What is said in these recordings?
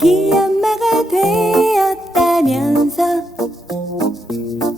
아기 엄마가 되었다면서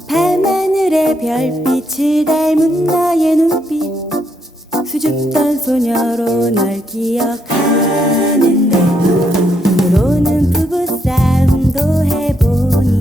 밤하늘의 별빛을 닮은 너의 눈빛 수줍던 소녀로 널 기억하는데 때로는 부부싸움도 해보니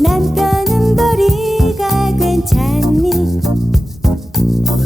남편은 벌이가 괜찮니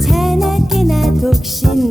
자나깨나 독신